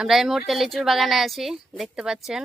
আমরা এই মুহূর্তে লিচুর বাগানে আছি, দেখতে পাচ্ছেন।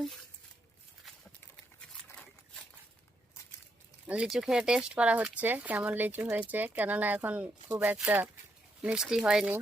লিচু খেয়ে টেস্ট করা হচ্ছে, কেমন লিচু হয়েছে, কেননা এখন খুব একটা মিষ্টি হয়নি।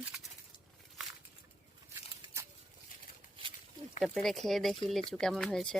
পেরে খেয়ে দেখি লিচু কেমন হয়েছে।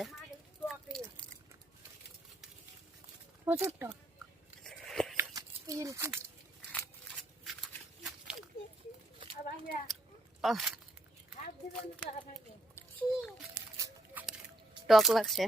টক লাগছে।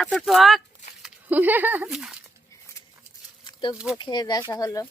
এত টক। তবুও খেয়ে দেখা হলো।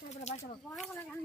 তারপরে বড় গান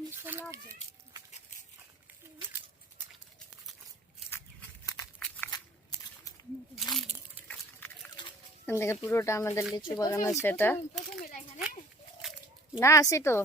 এখান থেকে পুরোটা আমাদের লিচু বাগান আছে এটা। না, আসি তো।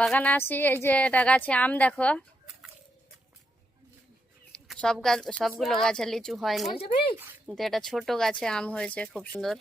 বাগানে আসি, এই যে এটা গাছে আম দেখো। সব গাছ সবগুলো গাছে লিচু হয়নি। কিন্তু এটা ছোট গাছে আম হয়েছে, খুব সুন্দর।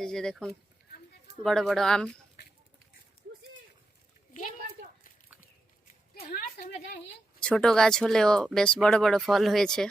এই যে দেখুন, বড় বড় আম। ছোট গাছ হলেও বেশ বড় বড় ফল হয়েছে।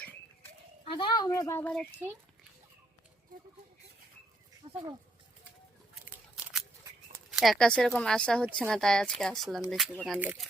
একা সেরকম আশা হচ্ছে না তাই আজকে আসলাম লিচু বাগান দেখতে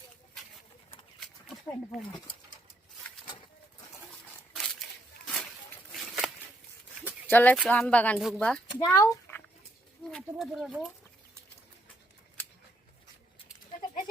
চলো একটু আম বাগান ঢুকবা। যাও।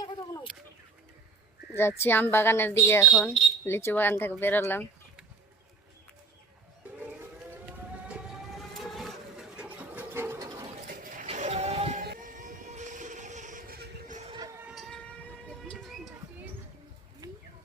কত বলো যাচ্ছি আম বাগানের দিকে এখন লিচু বাগান থেকে বেরোলাম।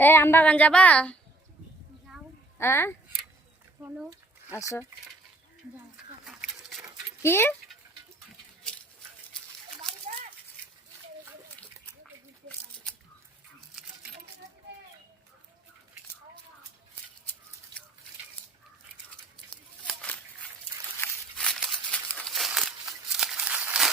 এই আম বাগান যাবা? হ্যাঁ? আসো। কি?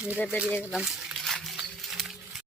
ধীরে বেরিয়ে গেলাম।